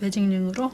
매직링으로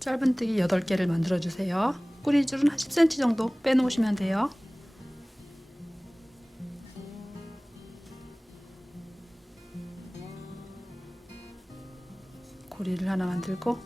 짧은뜨기 8개를 만들어 주세요. 꼬리줄은 한 10cm 정도 빼놓으시면 돼요. 고리를 하나 만들고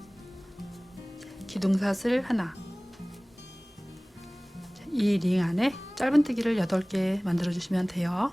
기둥사슬 하나 이 링 안에 짧은뜨기를 8개 만들어 주시면 돼요.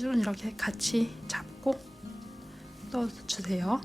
꼬리줄은 이렇게 같이 잡고 넣어주세요.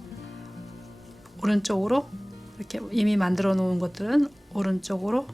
오른쪽으로 이렇게 이미 만들어 놓은 것들은 오른쪽으로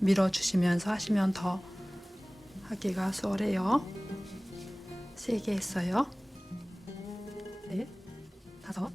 밀어 주시면서 하시면 더 하기가 수월해요. 세개 했어요. 넷, 다섯,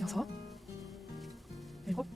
여섯, 일곱,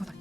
여덟.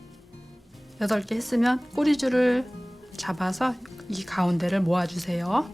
여덟 개 했으면 꼬리줄을 잡아서 이 가운데를 모아주세요.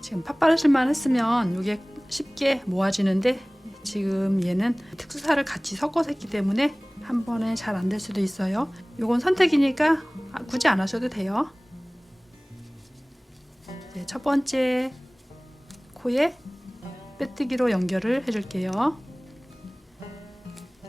지금 팥바르실만 했으면 이게 쉽게 모아지는데 지금 얘는 특수사를 같이 섞어서 했기 때문에 한 번에 잘 안 될 수도 있어요. 이건 선택이니까 아, 굳이 안 하셔도 돼요. 네, 첫 번째 코에 빼뜨기로 연결을 해줄게요.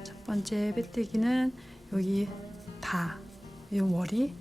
첫 번째 빼뜨기는 여기 다, 이 머리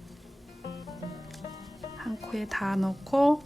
한 코에 다 넣고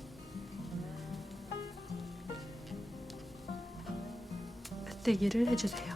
빼뜨기를 해주세요.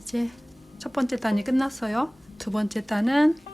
이제 첫 번째 단이 끝났어요. 두 번째 단은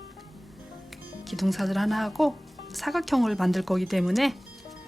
기둥사슬 하나 하고 사각형을 만들 거기 때문에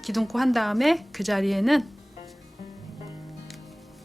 기둥코 한 다음에 그 자리에는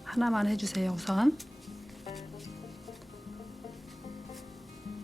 하나만 해주세요. 우선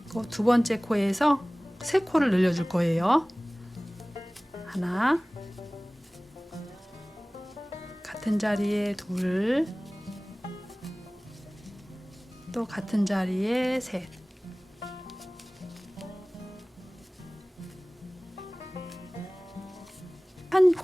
그두 번째 코에서 세 코를 늘려줄 거예요. 하나 같은 자리에 둘, 또 같은 자리에 셋.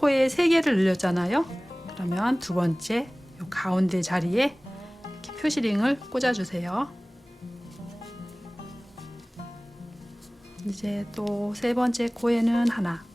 한 코에 세 개를 늘렸잖아요. 그러면 두 번째 요 가운데 자리에 이렇게 표시링을 꽂아주세요. 이제 또 세 번째 코에는 하나,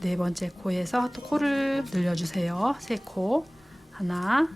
네 번째 코에서 또 코를 늘려주세요. 세 코. 하나.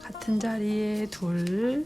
같은 자리에 둘.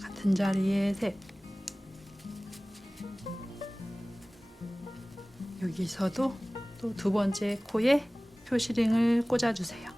같은 자리에 셋. 여기서도 또 두 번째 코에 표시링을 꽂아주세요.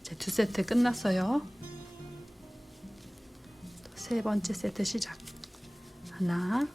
이제 두 세트 끝났어요. 또세 번째 세트 시작. 하나.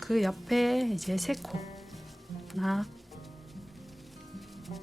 그 옆에 이제 세 코. 하나,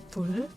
둘,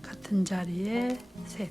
같은 자리에 셋.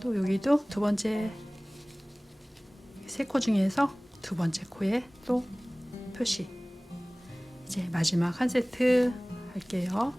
또 여기도 두 번째 세 코 중에서 두 번째 코에 또 표시. 이제 마지막 한 세트 할게요.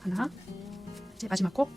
하나, 이제 마지막 코.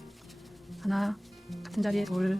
하나, 같은 자리에 둘,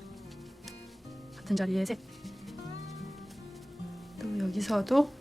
같은 자리에 셋. 또 여기서도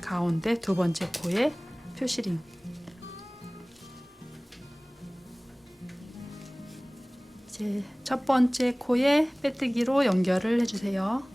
가운데 두 번째 코에 표시링. 이제 첫 번째 코에 빼뜨기로 연결을 해주세요.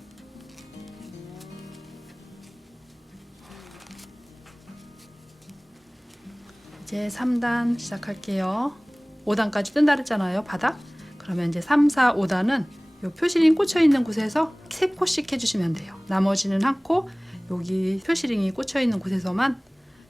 이제 3단 시작할게요. 5단까지 뜬다 그랬잖아요. 바닥. 그러면 이제 3, 4, 5단은 요 표시링 꽂혀 있는 곳에서 세 코씩 해주시면 돼요. 나머지는 한 코, 여기 표시링이 꽂혀 있는 곳에서만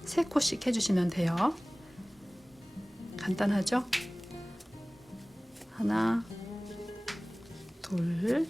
세 코씩 해주시면 돼요. 간단하죠? 하나, 둘,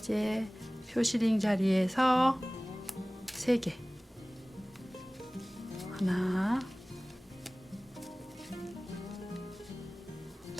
이제 표시링 자리에서 세 개. 하나,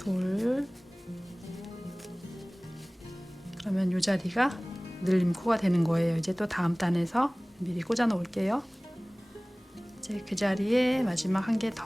둘, 그러면 이 자리가 늘림 코가 되는 거예요. 이제 또 다음 단에서 미리 꽂아 놓을게요. 이제 그 자리에 마지막 한 개 더.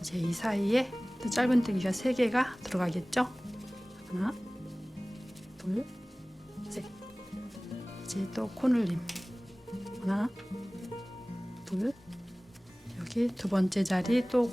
이제 이 사이에 또 짧은뜨기가 세 개가 들어가겠죠? 하나, 둘, 셋. 이제 또 코늘림 하나, 둘. 여기 두 번째 자리 또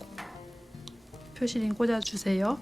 표시링 꽂아주세요.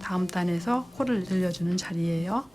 다음 단에서 코를 늘려주는 자리예요.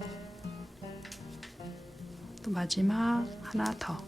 또 마지막 하나 더.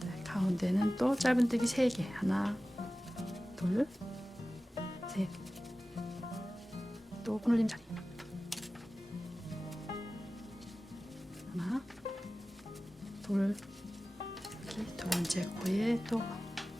네, 가운데는 또 짧은뜨기 3개. 하나, 둘, 셋. 또 코늘림 자리. 둘, 여기 두 번째 코에 또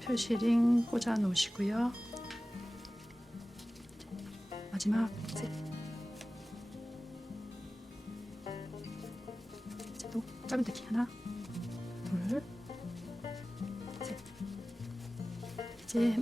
표시링 꽂아 놓으시고요. 마지막 셋. 이제 또 짧은뜨기 하나, 둘, 셋. 이제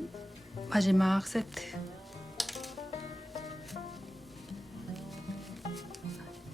마지막 세트.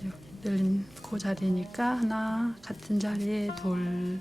여기 늘린 그 자리니까 하나 같은 자리에 둘.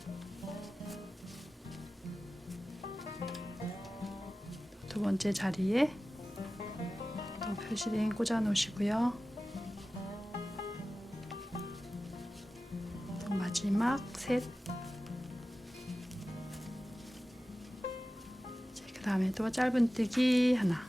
두 번째 자리에 또 표시링 꽂아 놓으시고요. 또 마지막 셋. 그 다음에 또 짧은뜨기 하나.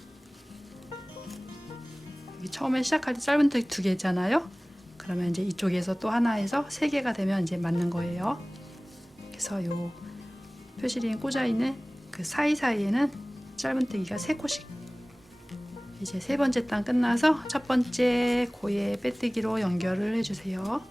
처음에 시작할 때 짧은뜨기 두 개잖아요. 그러면 이제 이쪽에서 또 하나에서 세 개가 되면 이제 맞는 거예요. 그래서 요 표시링 꽂아 있는 그 사이 사이에는 짧은뜨기가 세 코씩. 이제 세 번째 단 끝나서 첫 번째 고의 빼뜨기로 연결을 해주세요.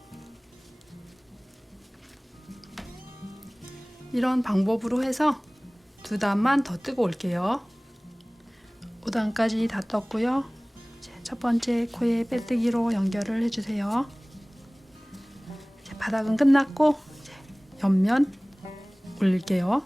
이런 방법으로 해서 두 단만 더 뜨고 올게요. 5단까지 다 떴고요. 첫 번째 코에 빼뜨기로 연결을 해주세요. 바닥은 끝났고 옆면 올릴게요.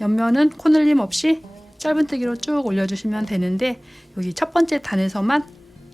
옆면은 코늘림 없이 짧은뜨기로 쭉 올려주시면 되는데 여기 첫 번째 단에서만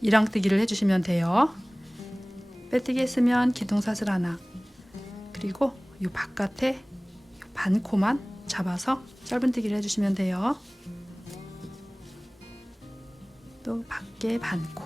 이랑뜨기를 해주시면 돼요. 빼뜨기 했으면 기둥사슬 하나 그리고 이 바깥에 요 반코만 잡아서 짧은뜨기를 해주시면 돼요. 또 밖에 반코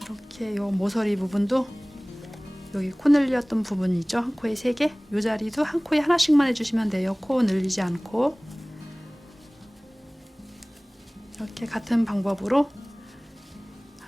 이렇게 요 모서리 부분도 여기 코 늘렸던 부분 있죠? 한 코에 세 개. 요 자리도 한 코에 하나씩만 해주시면 돼요. 코 늘리지 않고 이렇게 같은 방법으로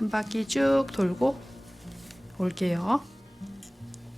한 바퀴 쭉 돌고 올게요.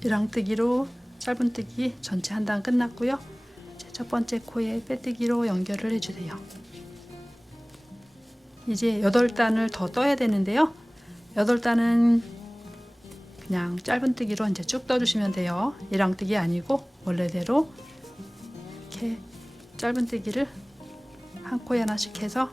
이랑뜨기로 짧은뜨기 전체 한 단 끝났고요. 첫 번째 코에 빼뜨기로 연결을 해주세요. 이제 여덟 단을 더 떠야 되는데요. 여덟 단은 그냥 짧은뜨기로 이제 쭉 떠주시면 돼요. 이랑뜨기 아니고 원래대로 이렇게 짧은뜨기를 한 코에 하나씩 해서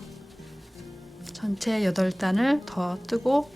전체 8단을 더 뜨고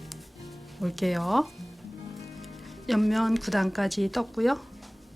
올게요. 옆면 9단까지 떴고요.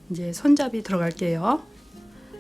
이제 손잡이 들어갈게요.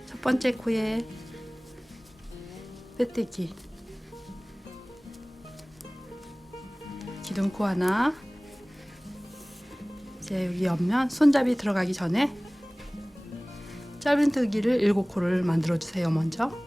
첫 번째 코에 빼뜨기 기둥코 하나 이제 여기 옆면 손잡이 들어가기 전에 짧은뜨기를 7코를 만들어 주세요 먼저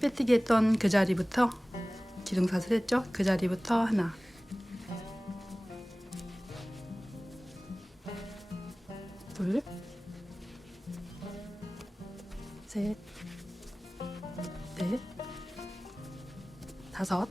빼뜨기 했던 그 자리부터 기둥사슬 했죠? 그 자리부터 하나 둘 셋, 넷, 다섯,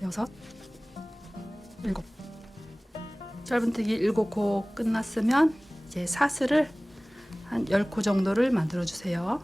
여섯, 일곱. 짧은뜨기 일곱 코 끝났으면 이제 사슬을 한 열 코 정도를 만들어 주세요.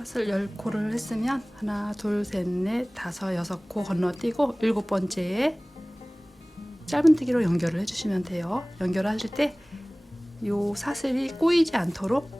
사슬 10코를 했으면 하나, 둘, 셋, 넷, 다섯, 여섯 코 건너뛰고 일곱 번째에 짧은뜨기로 연결을 해주시면 돼요. 연결하실 때 요 사슬이 꼬이지 않도록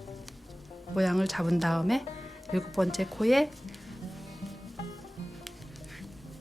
모양을 잡은 다음에 일곱 번째 코에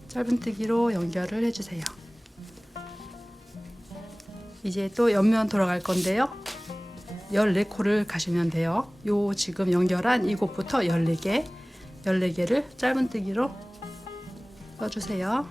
짧은뜨기로 연결을 해주세요. 이제 또 옆면 돌아갈 건데요. 14코를 가시면 돼요. 요 지금 연결한 이곳부터 14개, 14개를 짧은뜨기로 써주세요.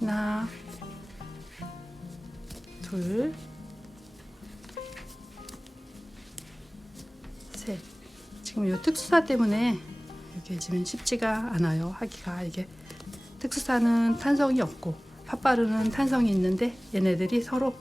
하나, 둘, 셋. 지금 요 특수사 때문에 이게 지금 쉽지가 않아요. 하기가 이게 특수사는 탄성이 없고 팥바르는 탄성이 있는데 얘네들이 서로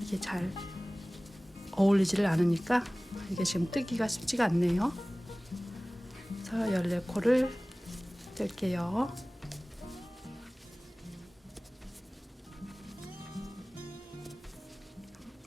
이게 잘 어울리지를 않으니까 이게 지금 뜨기가 쉽지가 않네요. 그래서 14코를 뜰게요.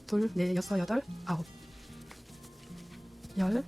둘, 넷, 여섯, 여덟, 아홉, 열,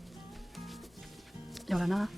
열하나,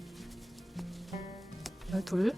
열둘,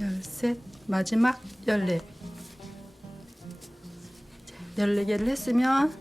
열셋, 마지막 열넷. 14개를 했으면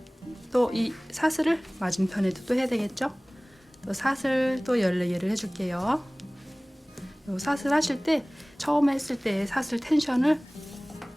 또 이 사슬을 맞은편에도 또 해야 되겠죠? 또 사슬 또 14개를 해줄게요. 요 사슬 하실 때 처음에 했을 때 사슬 텐션을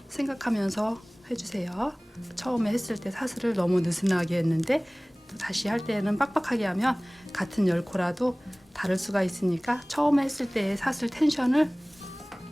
생각하면서 해주세요. 처음에 했을 때 사슬을 너무 느슨하게 했는데 또 다시 할 때는 빡빡하게 하면 같은 열코라도 다를 수가 있으니까 처음에 했을 때의 사슬 텐션을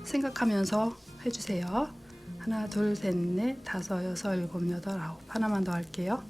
생각하면서 해주세요. 하나, 둘, 셋, 넷, 다섯, 여섯, 일곱, 여덟, 아홉. 하나만 더 할게요.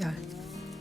열.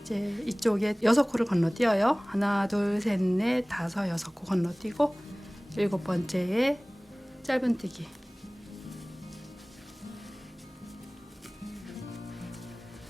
이제 이쪽에 여섯 코를 건너뛰어요. 하나, 둘, 셋, 넷, 다섯, 여섯 코 건너뛰고 일곱 번째에 짧은뜨기.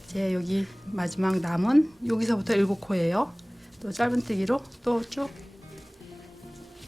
이제 여기 마지막 남은 여기서부터 일곱 코예요. 또 짧은뜨기로 또 쭉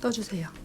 떠주세요.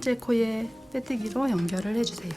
번째 코에 빼뜨기로 연결을 해주세요.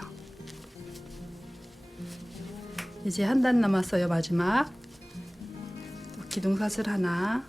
이제 한 단 남았어요. 마지막 또 기둥사슬 하나.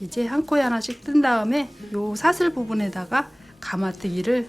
이제 한 코에 하나씩 뜬 다음에 요 사슬 부분에다가 감아뜨기를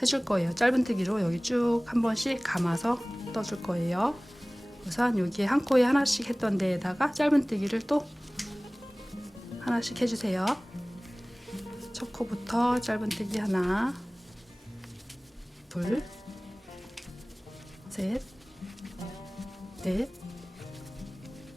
해줄 거예요. 짧은뜨기로 여기 쭉 한 번씩 감아서 떠줄 거예요. 우선 여기 한 코에 하나씩 했던 데에다가 짧은뜨기를 또 하나씩 해주세요. 첫 코부터 짧은뜨기 하나, 둘, 셋, 넷,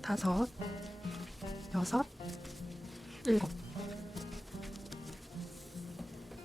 다섯, 여섯, 일곱.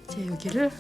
이제 여기를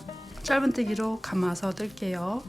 짧은뜨기로 감아서 뜰게요.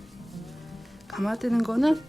감아 뜨는 거는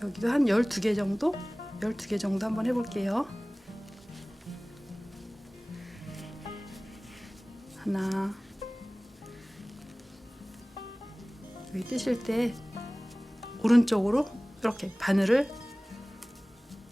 여기도 한 12개 정도? 12개 정도 한번 해볼게요. 하나 여기 뜨실 때 오른쪽으로 이렇게 바늘을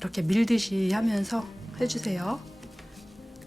이렇게 밀듯이 하면서 해주세요.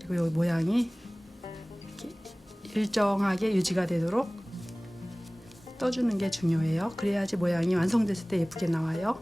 그리고 이 모양이 이렇게 일정하게 유지가 되도록 떠주는 게 중요해요. 그래야지 모양이 완성됐을 때 예쁘게 나와요.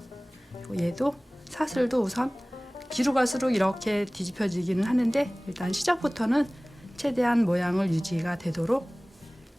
얘도 사슬도 우선 뒤로 갈수록 이렇게 뒤집혀지기는 하는데 일단 시작부터는 최대한 모양을 유지가 되도록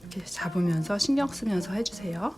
이렇게 잡으면서 신경 쓰면서 해주세요.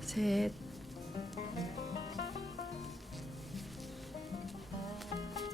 셋,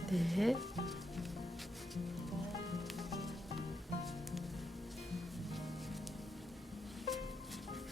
넷,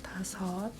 다섯,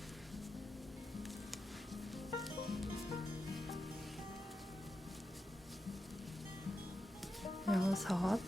여섯,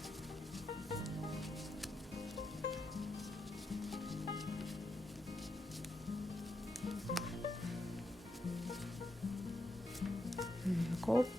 일곱,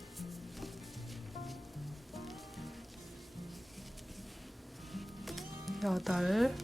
여덟,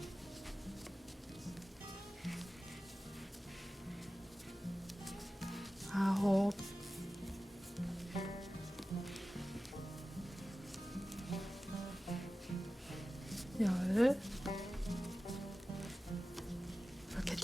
아홉,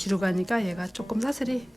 뒤로 가니까 얘가 조금 사슬이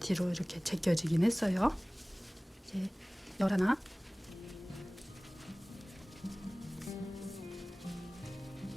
뒤로 이렇게 제껴지긴 했어요. 이제 열 하나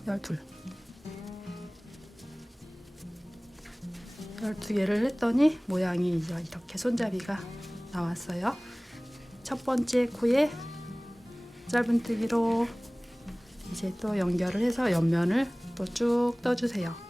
열둘 열두 개를 했더니 모양이 이렇게 손잡이가 나왔어요. 첫 번째 코에 짧은뜨기로 이제 또 연결을 해서 옆면을 또 쭉 떠주세요.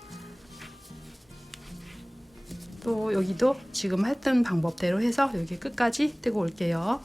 또 여기도 지금 했던 방법대로 해서 여기 끝까지 뜨고 올게요.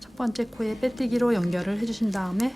첫 번째 코에 빼뜨기로 연결을 해주신 다음에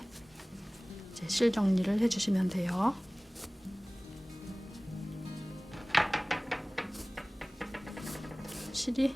이제 실 정리를 해주시면 돼요. 실이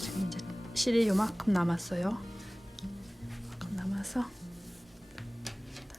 지금 이제 실이 요만큼 남았어요. 요만큼 남아서 다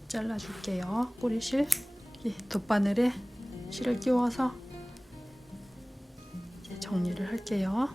잘라줄게요. 꼬리실 이 돗바늘에 실을 끼워서 정리를 할게요.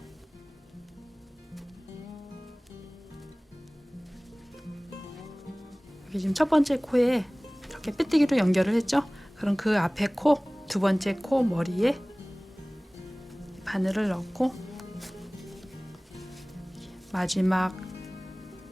여기 지금 첫 번째 코에 이렇게 빼뜨기로 연결을 했죠. 그럼 그 앞에 코, 두 번째 코 머리에 바늘을 넣고 마지막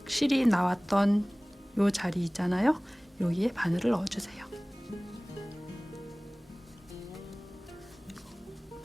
실이 나왔던 요 자리 있잖아요. 여기에 바늘을 넣어주세요.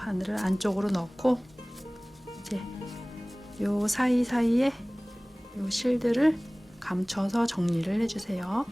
바늘을 안쪽으로 넣고 이제 요 사이 사이에 요 실들을 감춰서 정리를 해주세요.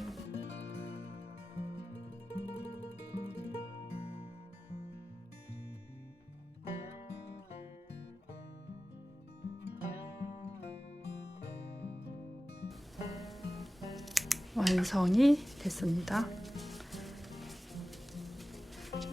완성이 됐습니다.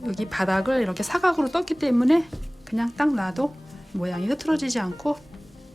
여기 바닥을 이렇게 사각으로 떴기 때문에 그냥 딱 놔도 모양이 흐트러지지 않고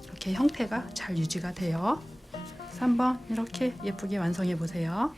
이렇게 형태가 잘 유지가 돼요. 그래서 한번 이렇게 예쁘게 완성해 보세요.